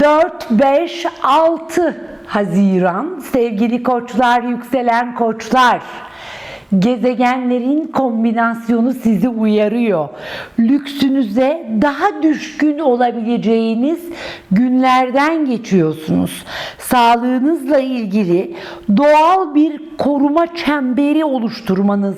4, 5, 6 Haziran sevgili koçlar, yükselen koçlar. Gezegenlerin kombinasyonu sizi uyarıyor. Lüksünüze daha düşkün olabileceğiniz günlerden geçiyorsunuz. Sağlığınızla ilgili doğal bir koruma çemberi oluşturmanız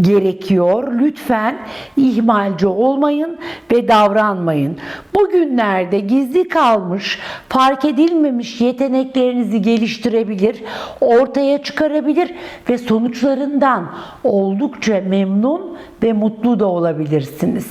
gerekiyor. Lütfen ihmalci olmayın ve davranmayın. Bugünlerde gizli kalmış, fark edilmemiş yeteneklerinizi geliştirebilir, ortaya çıkarabilir ve sonuçlarından oldukça memnun ve mutlu da olabilirsiniz.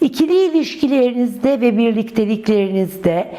İkili ilişkilerinizde ve birlikteliklerinizde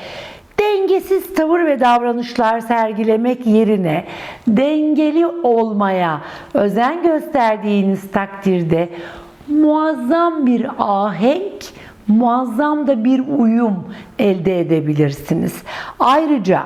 dengesiz tavır ve davranışlar sergilemek yerine dengeli olmaya özen gösterdiğiniz takdirde muazzam bir ahenk, muazzam da bir uyum elde edebilirsiniz. Ayrıca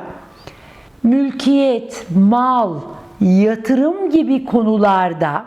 mülkiyet, mal, yatırım gibi konularda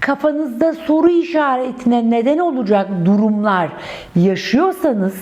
kafanızda soru işaretine neden olacak durumlar yaşıyorsanız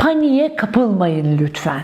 paniğe kapılmayın lütfen.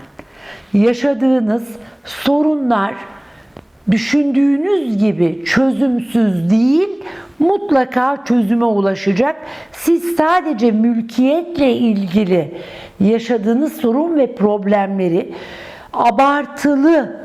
Yaşadığınız sorunlar düşündüğünüz gibi çözümsüz değil, mutlaka çözüme ulaşacak. Siz sadece mülkiyetle ilgili yaşadığınız sorun ve problemleri abartılı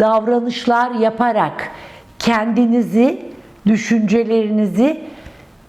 davranışlar yaparak kendinizi, düşüncelerinizi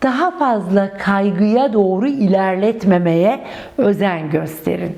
daha fazla kaygıya doğru ilerletmemeye özen gösterin.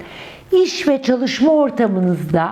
İş ve çalışma ortamınızda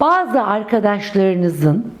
bazı arkadaşlarınızın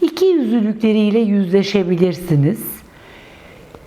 iki yüzlülükleriyle yüzleşebilirsiniz.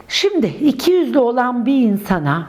Şimdi iki yüzlü olan bir insana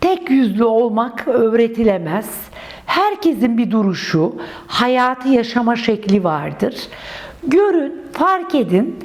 tek yüzlü olmak öğretilemez. Herkesin bir duruşu, hayatı yaşama şekli vardır. Görün, fark edin,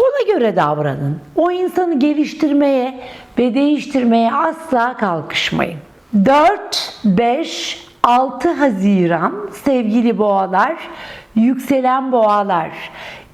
ona göre davranın. O insanı geliştirmeye ve değiştirmeye asla kalkışmayın. 4, 5, 6 Haziran sevgili boğalar, yükselen boğalar.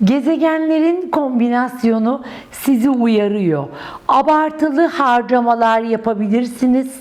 Gezegenlerin kombinasyonu sizi uyarıyor. Abartılı harcamalar yapabilirsiniz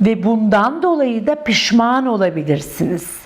ve bundan dolayı da pişman olabilirsiniz.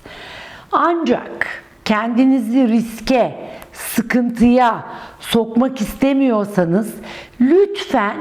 Ancak kendinizi riske, sıkıntıya sokmak istemiyorsanız lütfen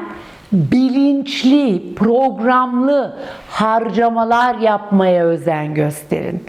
bilinçli, programlı harcamalar yapmaya özen gösterin.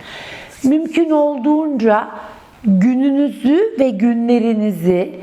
Mümkün olduğunca gününüzü ve günlerinizi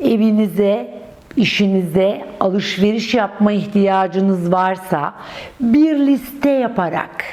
evinize, işinize alışveriş yapma ihtiyacınız varsa bir liste yaparak,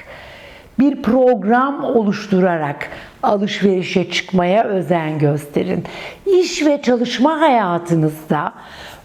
bir program oluşturarak alışverişe çıkmaya özen gösterin. İş ve çalışma hayatınızda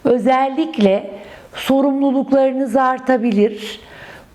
özellikle sorumluluklarınız artabilir.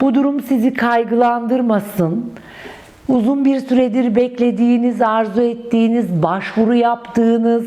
Bu durum sizi kaygılandırmasın. Uzun bir süredir beklediğiniz, arzu ettiğiniz, başvuru yaptığınız,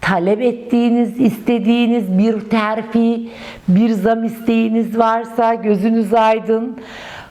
talep ettiğiniz, istediğiniz bir terfi, bir zam isteğiniz varsa gözünüz aydın,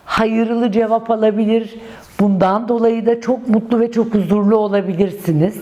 hayırlı cevap alabilir. Bundan dolayı da çok mutlu ve çok huzurlu olabilirsiniz.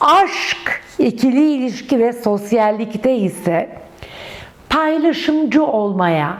Aşk, ikili ilişki ve sosyallikte ise paylaşımcı olmaya,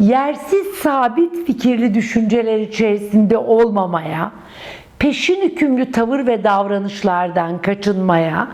yersiz sabit fikirli düşünceler içerisinde olmamaya, peşin hükümlü tavır ve davranışlardan kaçınmaya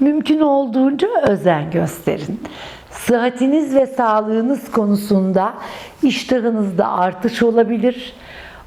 mümkün olduğunca özen gösterin. Sıhhatiniz ve sağlığınız konusunda iştahınızda artış olabilir.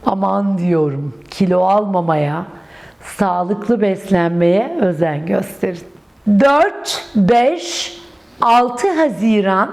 Aman diyorum kilo almamaya, sağlıklı beslenmeye özen gösterin. 4, 5, 6 Haziran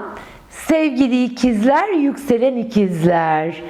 sevgili ikizler, yükselen ikizler.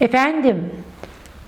Efendim,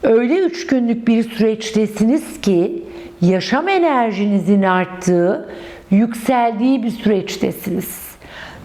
öyle üç günlük bir süreçtesiniz ki yaşam enerjinizin arttığı, yükseldiği bir süreçtesiniz.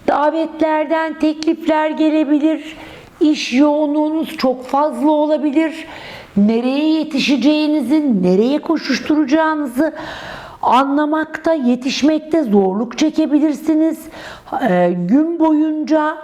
Davetlerden teklifler gelebilir, iş yoğunluğunuz çok fazla olabilir. Nereye yetişeceğinizi, nereye koşuşturacağınızı anlamakta, yetişmekte zorluk çekebilirsiniz. Ee, gün boyunca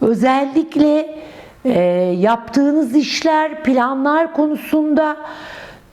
özellikle e, yaptığınız işler, planlar konusunda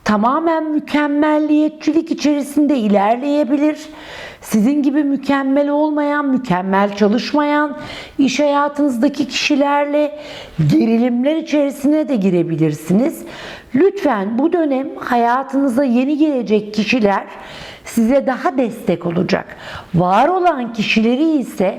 tamamen mükemmelliyetçilik içerisinde ilerleyebilir. Sizin gibi mükemmel olmayan, mükemmel çalışmayan iş hayatınızdaki kişilerle gerilimler içerisine de girebilirsiniz. Lütfen bu dönem hayatınıza yeni gelecek kişiler size daha destek olacak. Var olan kişileri ise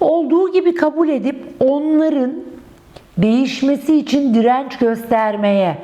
olduğu gibi kabul edip onların değişmesi için direnç göstermeye,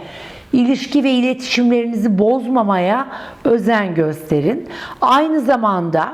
ilişki ve iletişimlerinizi bozmamaya özen gösterin. Aynı zamanda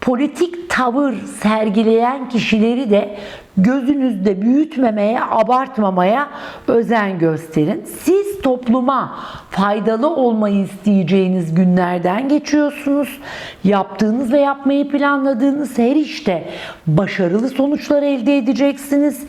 politik tavır sergileyen kişileri de gözünüzde büyütmemeye, abartmamaya özen gösterin. Siz topluma faydalı olmayı isteyeceğiniz günlerden geçiyorsunuz. Yaptığınız ve yapmayı planladığınız her işte başarılı sonuçlar elde edeceksiniz.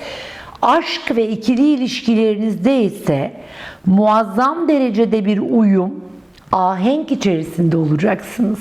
Aşk ve ikili ilişkilerinizde ise muazzam derecede bir uyum, ahenk içerisinde olacaksınız.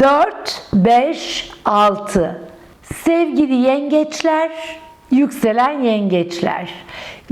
4, 5, 6. Sevgili yengeçler, yükselen yengeçler.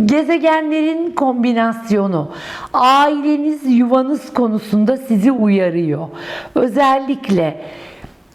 Gezegenlerin kombinasyonu aileniz, yuvanız konusunda sizi uyarıyor. Özellikle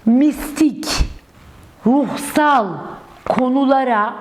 mistik, ruhsal konulara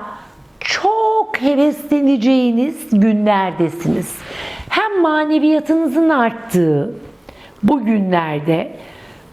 çok hevesleneceğiniz günlerdesiniz. Hem maneviyatınızın arttığı bu günlerde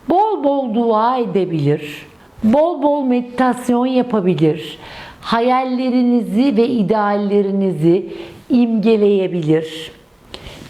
bol bol dua edebilir, bol bol meditasyon yapabilir, hayallerinizi ve ideallerinizi imgeleyebilir.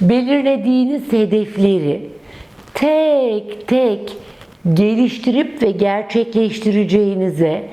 Belirlediğiniz hedefleri tek tek geliştirip ve gerçekleştireceğinize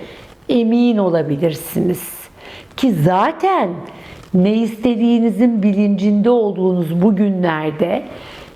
emin olabilirsiniz. Ki zaten ne istediğinizin bilincinde olduğunuz bu günlerde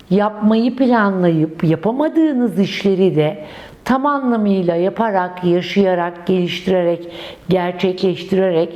yapmayı planlayıp yapamadığınız işleri de tam anlamıyla yaparak, yaşayarak, geliştirerek, gerçekleştirerek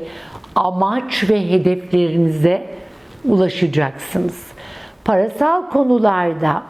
amaç ve hedeflerinize ulaşacaksınız. Parasal konularda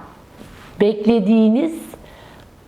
beklediğiniz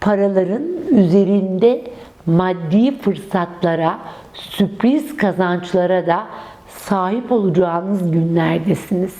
paraların üzerinde maddi fırsatlara, sürpriz kazançlara da sahip olacağınız günlerdesiniz.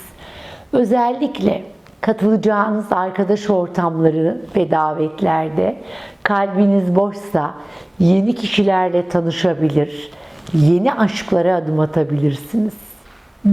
Özellikle katılacağınız arkadaş ortamları ve davetlerde kalbiniz boşsa yeni kişilerle tanışabilir, yeni aşklara adım atabilirsiniz.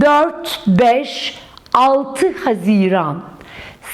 4, 5, 6 Haziran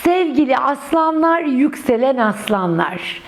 Sevgili aslanlar, yükselen aslanlar.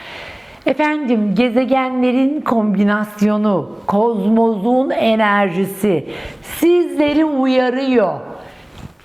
Efendim gezegenlerin kombinasyonu, kozmosun enerjisi sizleri uyarıyor.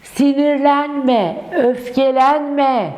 Sinirlenme, öfkelenme.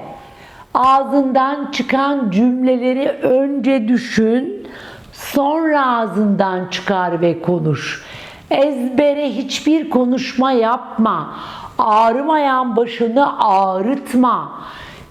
Ağzından çıkan cümleleri önce düşün, sonra ağzından çıkar ve konuş. Ezbere hiçbir konuşma yapma. Ağrımayan başını ağrıtma.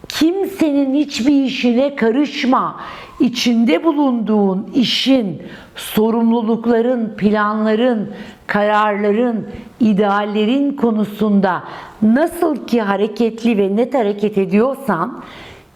Kimsenin hiçbir işine karışma. İçinde bulunduğun işin, sorumlulukların, planların, kararların, ideallerin konusunda nasıl ki hareketli ve net hareket ediyorsan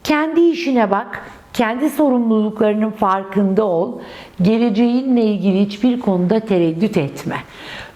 kendi işine bak, kendi sorumluluklarının farkında ol. Geleceğinle ilgili hiçbir konuda tereddüt etme.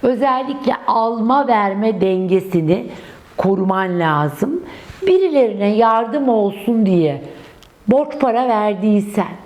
Özellikle alma verme dengesini koruman lazım. Birilerine yardım olsun diye borç para verdiysen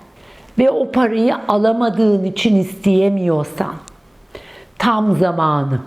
ve o parayı alamadığın için isteyemiyorsan tam zamanı.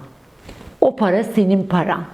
O para senin paran.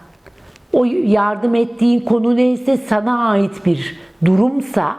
O yardım ettiğin konu neyse sana ait bir durumsa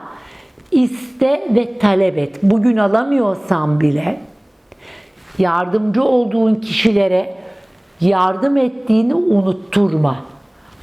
iste ve talep et. Bugün alamıyorsan bile yardımcı olduğun kişilere yardım ettiğini unutturma.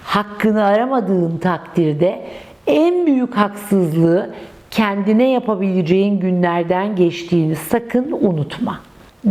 Hakkını aramadığın takdirde en büyük haksızlığı kendine yapabileceğin günlerden geçtiğini sakın unutma.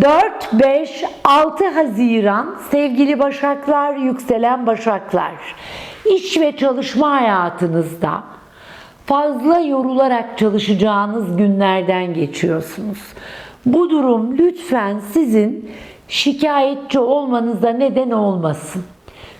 4, 5, 6 Haziran sevgili Başaklar, yükselen Başaklar. İş ve çalışma hayatınızda fazla yorularak çalışacağınız günlerden geçiyorsunuz. Bu durum lütfen sizin şikayetçi olmanıza neden olmasın.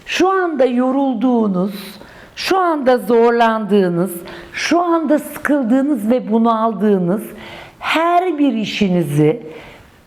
Şu anda yorulduğunuz, şu anda zorlandığınız, şu anda sıkıldığınız ve bunaldığınız her bir işinizi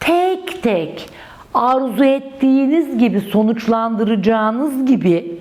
tek tek arzu ettiğiniz gibi sonuçlandıracağınız gibi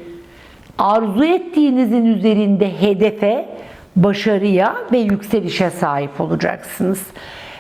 arzu ettiğinizin üzerinde hedefe, başarıya ve yükselişe sahip olacaksınız.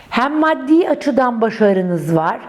Hem maddi açıdan başarınız var,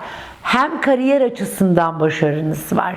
hem kariyer açısından başarınız var.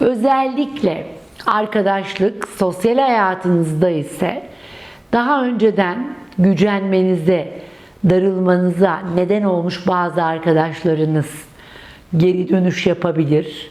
Özellikle arkadaşlık, sosyal hayatınızda ise daha önceden gücenmenize, darılmanıza neden olmuş bazı arkadaşlarınız geri dönüş yapabilir.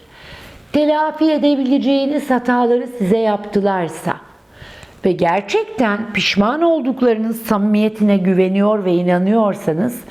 Telafi edebileceğiniz hataları size yaptılarsa ve gerçekten pişman olduklarınız samimiyetine güveniyor ve inanıyorsanız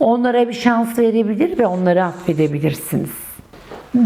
onlara bir şans verebilir ve onları affedebilirsiniz.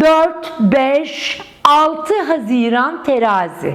4, 5, 6 Haziran terazi.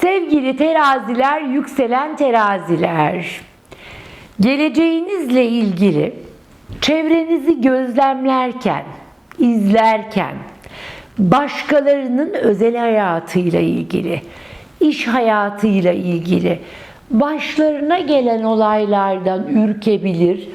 Sevgili teraziler, yükselen teraziler. Geleceğinizle ilgili çevrenizi gözlemlerken, izlerken, başkalarının özel hayatıyla ilgili, iş hayatıyla ilgili, başlarına gelen olaylardan ürkebilir,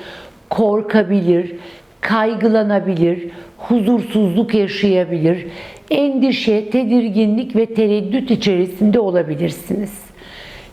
korkabilir, kaygılanabilir, huzursuzluk yaşayabilir, endişe, tedirginlik ve tereddüt içerisinde olabilirsiniz.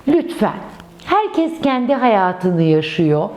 Lütfen herkes kendi hayatını yaşıyor.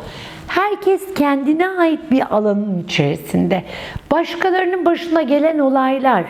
Herkes kendine ait bir alanın içerisinde. Başkalarının başına gelen olaylar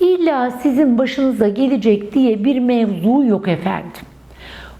illa sizin başınıza gelecek diye bir mevzu yok efendim.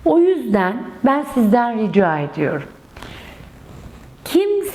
O yüzden ben sizden rica ediyorum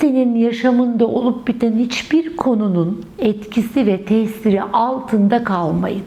kimsenin yaşamında olup biten hiçbir konunun etkisi ve tesiri altında kalmayın.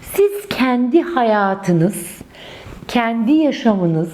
Siz kendi hayatınız, kendi yaşamınız,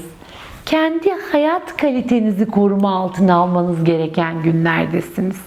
kendi hayat kalitenizi koruma altına almanız gereken günlerdesiniz.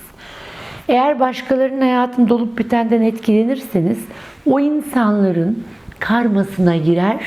Eğer başkalarının hayatında olup bitenden etkilenirseniz o insanların karmasına girer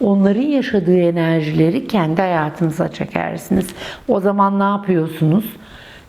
onların yaşadığı enerjileri kendi hayatınıza çekersiniz. O zaman ne yapıyorsunuz?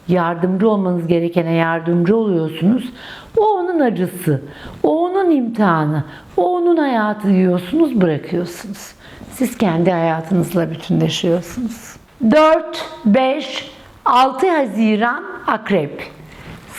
Yardımcı olmanız gerekene yardımcı oluyorsunuz. O onun acısı, o onun imtihanı, o onun hayatı diyorsunuz, bırakıyorsunuz. Siz kendi hayatınızla bütünleşiyorsunuz. 4, 5, 6 Haziran Akrep.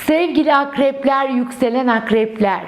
Sevgili akrepler, yükselen akrepler.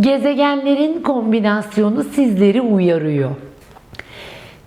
Gezegenlerin kombinasyonu sizleri uyarıyor.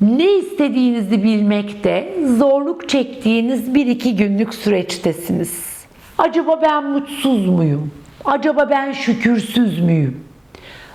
Ne istediğinizi bilmekte zorluk çektiğiniz bir iki günlük süreçtesiniz. Acaba ben mutsuz muyum? Acaba ben şükürsüz müyüm?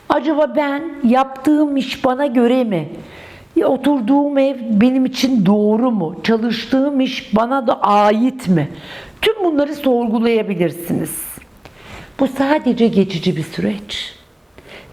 Acaba ben yaptığım iş bana göre mi? Oturduğum ev benim için doğru mu? Çalıştığım iş bana da ait mi? Tüm bunları sorgulayabilirsiniz. Bu sadece geçici bir süreç.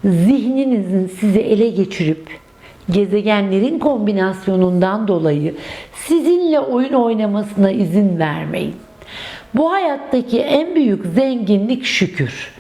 Zihninizin sizi ele geçirip gezegenlerin kombinasyonundan dolayı sizinle oyun oynamasına izin vermeyin. Bu hayattaki en büyük zenginlik şükür.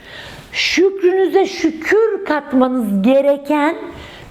Şükrünüze şükür katmanız gereken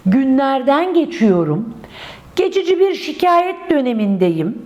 günlerden geçiyorum. Geçici bir şikayet dönemindeyim.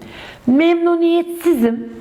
Memnuniyetsizim.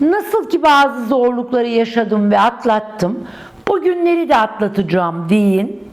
Nasıl ki bazı zorlukları yaşadım ve atlattım. Bu günleri de atlatacağım deyin.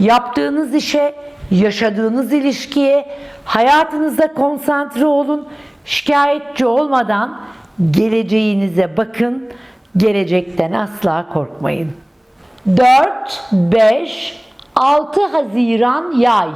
Yaptığınız işe, yaşadığınız ilişkiye, hayatınıza konsantre olun. Şikayetçi olmadan geleceğinize bakın. Gelecekten asla korkmayın. 4, 5, 6 Haziran yay.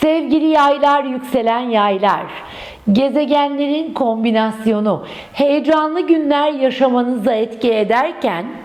Sevgili yaylar, yükselen yaylar. Gezegenlerin kombinasyonu heyecanlı günler yaşamanıza etki ederken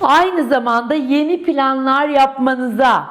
aynı zamanda yeni planlar yapmanıza,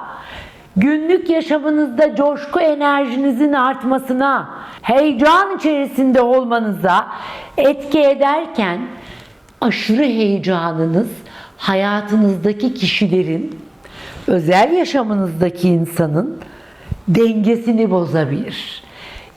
günlük yaşamınızda coşku enerjinizin artmasına, heyecan içerisinde olmanıza etki ederken aşırı heyecanınız hayatınızdaki kişilerin, özel yaşamınızdaki insanın dengesini bozabilir.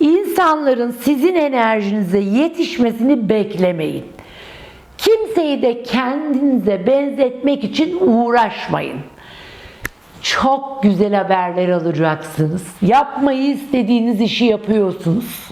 İnsanların sizin enerjinize yetişmesini beklemeyin. Kimseyi de kendinize benzetmek için uğraşmayın. Çok güzel haberler alacaksınız. Yapmayı istediğiniz işi yapıyorsunuz.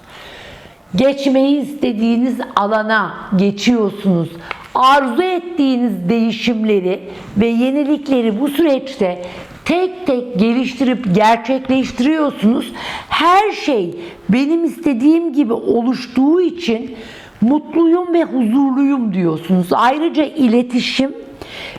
Geçmeyi istediğiniz alana geçiyorsunuz. Arzu ettiğiniz değişimleri ve yenilikleri bu süreçte tek tek geliştirip gerçekleştiriyorsunuz. Her şey benim istediğim gibi oluştuğu için mutluyum ve huzurluyum diyorsunuz. Ayrıca iletişim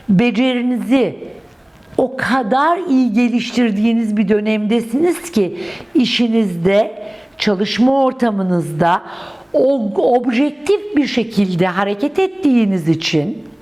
becerinizi o kadar iyi geliştirdiğiniz bir dönemdesiniz ki işinizde, çalışma ortamınızda o- objektif bir şekilde hareket ettiğiniz için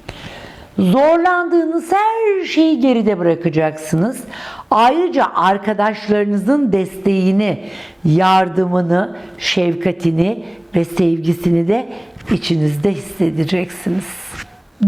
Zorlandığınız her şeyi geride bırakacaksınız. Ayrıca arkadaşlarınızın desteğini, yardımını, şefkatini ve sevgisini de içinizde hissedeceksiniz.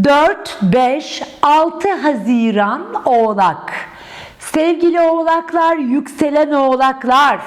4, 5, 6 Haziran Oğlak. Sevgili oğlaklar, yükselen oğlaklar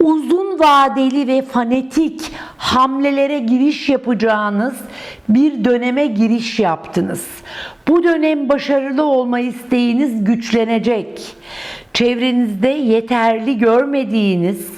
uzun vadeli ve fanatik hamlelere giriş yapacağınız bir döneme giriş yaptınız. Bu dönem başarılı olma isteğiniz güçlenecek. Çevrenizde yeterli görmediğiniz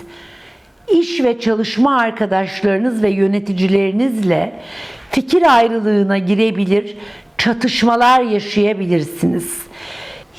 iş ve çalışma arkadaşlarınız ve yöneticilerinizle fikir ayrılığına girebilir, çatışmalar yaşayabilirsiniz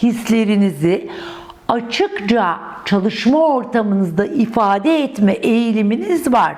hislerinizi açıkça çalışma ortamınızda ifade etme eğiliminiz var.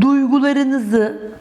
Duygularınızı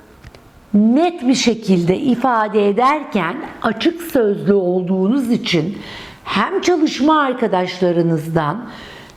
net bir şekilde ifade ederken açık sözlü olduğunuz için hem çalışma arkadaşlarınızdan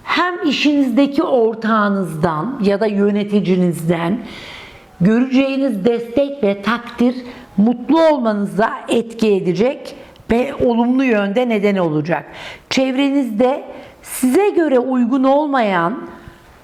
hem işinizdeki ortağınızdan ya da yöneticinizden göreceğiniz destek ve takdir mutlu olmanıza etki edecek ve olumlu yönde neden olacak. Çevrenizde size göre uygun olmayan,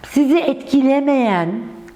sizi etkilemeyen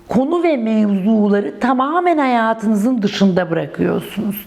konu ve mevzuları tamamen hayatınızın dışında bırakıyorsunuz.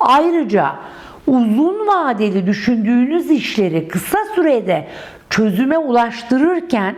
Ayrıca uzun vadeli düşündüğünüz işleri kısa sürede çözüme ulaştırırken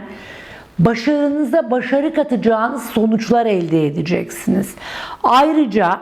başarınıza başarı katacağınız sonuçlar elde edeceksiniz. Ayrıca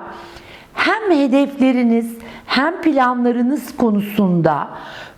hem hedefleriniz hem planlarınız konusunda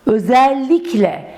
özellikle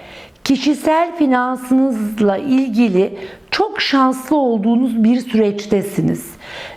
kişisel finansınızla ilgili çok şanslı olduğunuz bir süreçtesiniz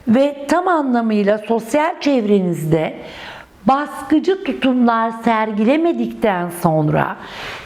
ve tam anlamıyla sosyal çevrenizde baskıcı tutumlar sergilemedikten sonra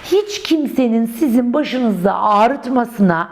hiç kimsenin sizin başınızda ağrıtmasına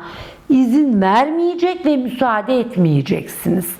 izin vermeyecek ve müsaade etmeyeceksiniz.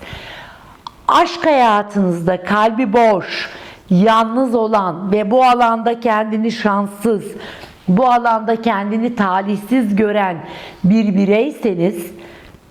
Aşk hayatınızda kalbi boş, yalnız olan ve bu alanda kendini şanssız, bu alanda kendini talihsiz gören bir bireyseniz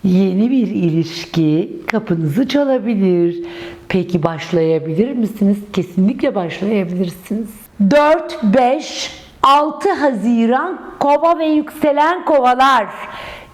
yeni bir ilişki kapınızı çalabilir. Peki başlayabilir misiniz? Kesinlikle başlayabilirsiniz. 4, 5, 6 Haziran kova ve yükselen kovalar.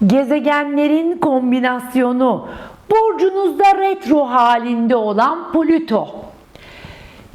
Gezegenlerin kombinasyonu. Burcunuzda retro halinde olan Plüto.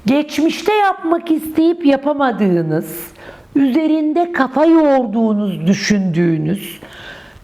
Geçmişte yapmak isteyip yapamadığınız, üzerinde kafa yorduğunuz, düşündüğünüz,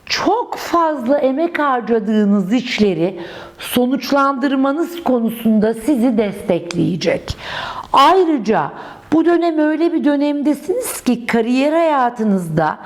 çok fazla emek harcadığınız işleri sonuçlandırmanız konusunda sizi destekleyecek. Ayrıca bu dönem öyle bir dönemdesiniz ki kariyer hayatınızda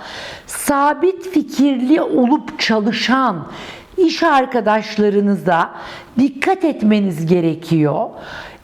sabit fikirli olup çalışan iş arkadaşlarınıza dikkat etmeniz gerekiyor.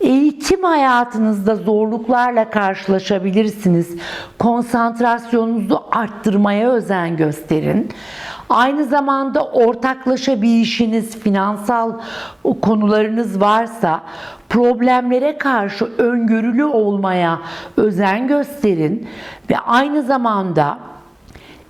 Eğitim hayatınızda zorluklarla karşılaşabilirsiniz. Konsantrasyonunuzu arttırmaya özen gösterin. Aynı zamanda ortaklaşa bir işiniz, finansal konularınız varsa problemlere karşı öngörülü olmaya özen gösterin ve aynı zamanda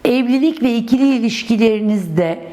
evlilik ve ikili ilişkilerinizde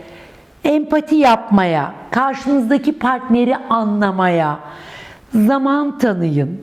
empati yapmaya, karşınızdaki partneri anlamaya zaman tanıyın.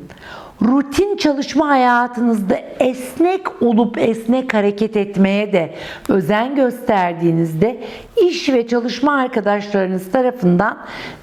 Rutin çalışma hayatınızda esnek olup esnek hareket etmeye de özen gösterdiğinizde iş ve çalışma arkadaşlarınız tarafından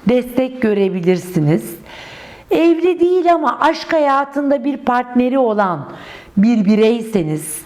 destek görebilirsiniz. Evli değil ama aşk hayatında bir partneri olan bir bireyseniz,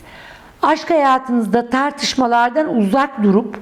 aşk hayatınızda tartışmalardan uzak durup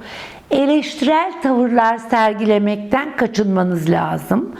eleştirel tavırlar sergilemekten kaçınmanız lazım.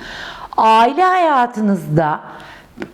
Aile hayatınızda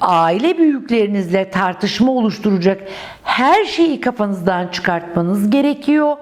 aile büyüklerinizle tartışma oluşturacak her şeyi kafanızdan çıkartmanız gerekiyor.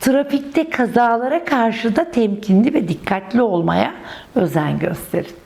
Trafikte kazalara karşı da temkinli ve dikkatli olmaya özen gösterin.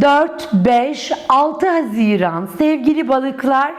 4, 5, 6 Haziran sevgili balıklar,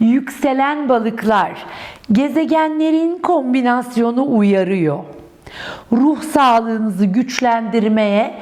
yükselen balıklar, gezegenlerin kombinasyonu uyarıyor. Ruh sağlığınızı güçlendirmeye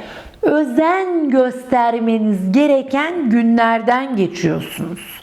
özen göstermeniz gereken günlerden geçiyorsunuz.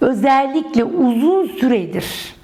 Özellikle uzun süredir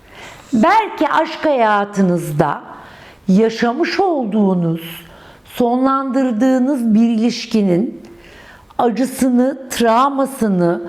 belki aşk hayatınızda yaşamış olduğunuz sonlandırdığınız bir ilişkinin acısını, travmasını,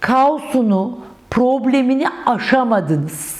kaosunu, problemini aşamadınız.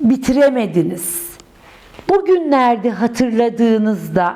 Bitiremediniz. Bugünlerde hatırladığınızda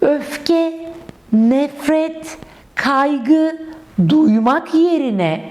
öfke, nefret, kaygı duymak yerine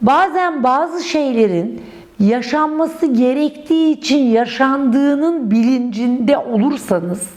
bazen bazı şeylerin yaşanması gerektiği için yaşandığının bilincinde olursanız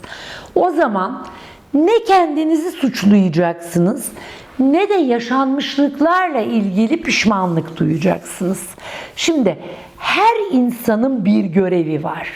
o zaman ne kendinizi suçlayacaksınız ne de yaşanmışlıklarla ilgili pişmanlık duyacaksınız. Şimdi her insanın bir görevi var.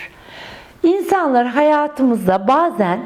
İnsanlar hayatımızda bazen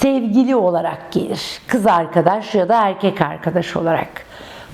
sevgili olarak gelir. Kız arkadaş ya da erkek arkadaş olarak.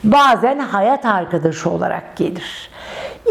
Bazen hayat arkadaşı olarak gelir.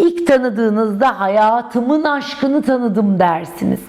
İlk tanıdığınızda hayatımın aşkını tanıdım dersiniz.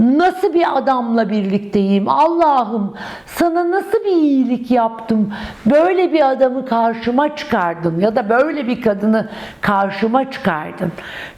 Nasıl bir adamla birlikteyim? Allah'ım sana nasıl bir iyilik yaptım? Böyle bir adamı karşıma çıkardın ya da böyle bir kadını karşıma çıkardın.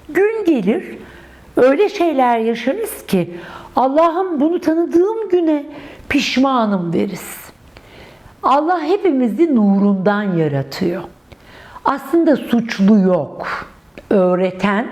Gün gelir öyle şeyler yaşarız ki Allah'ım bunu tanıdığım güne pişmanım deriz. Allah hepimizi nurundan yaratıyor. Aslında suçlu yok. Öğreten,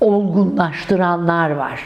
olgunlaştıranlar var.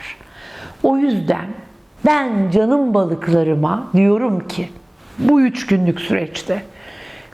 O yüzden ben canım balıklarıma diyorum ki bu üç günlük süreçte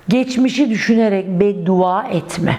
geçmişi düşünerek beddua etme.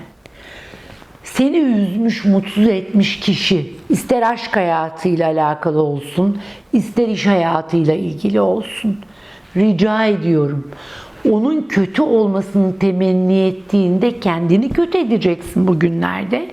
Seni üzmüş, mutsuz etmiş kişi ister aşk hayatıyla alakalı olsun, ister iş hayatıyla ilgili olsun. Rica ediyorum. Onun kötü olmasını temenni ettiğinde kendini kötü edeceksin bugünlerde.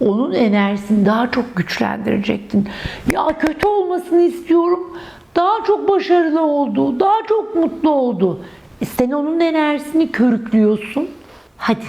Onun enerjisini daha çok güçlendirecektin. Ya kötü olmasını istiyorum. Daha çok başarılı oldu, daha çok mutlu oldu. E sen onun enerjisini körüklüyorsun. Hadi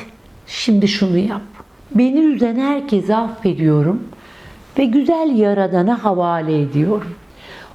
şimdi şunu yap. Beni üzen herkese affediyorum ve güzel yaradana havale ediyorum.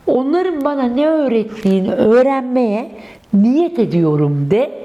Onların bana ne öğrettiğini öğrenmeye niyet ediyorum de.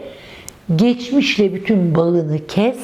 Geçmişle bütün bağını kes.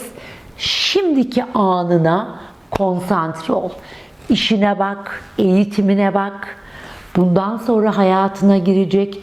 Şimdiki anına konsantre ol. İşine bak, eğitimine bak. Bundan sonra hayatına girecek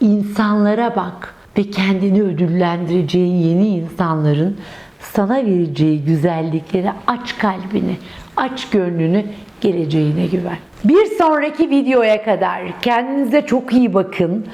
insanlara bak ve kendini ödüllendireceği yeni insanların sana vereceği güzellikleri aç kalbini, aç gönlünü, geleceğine güven. Bir sonraki videoya kadar kendinize çok iyi bakın.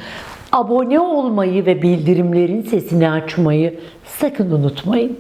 Abone olmayı ve bildirimlerin sesini açmayı sakın unutmayın.